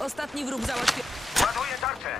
Ostatni wróg załatwiony. Ładuję tarczę!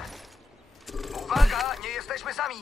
Uwaga, nie jesteśmy sami!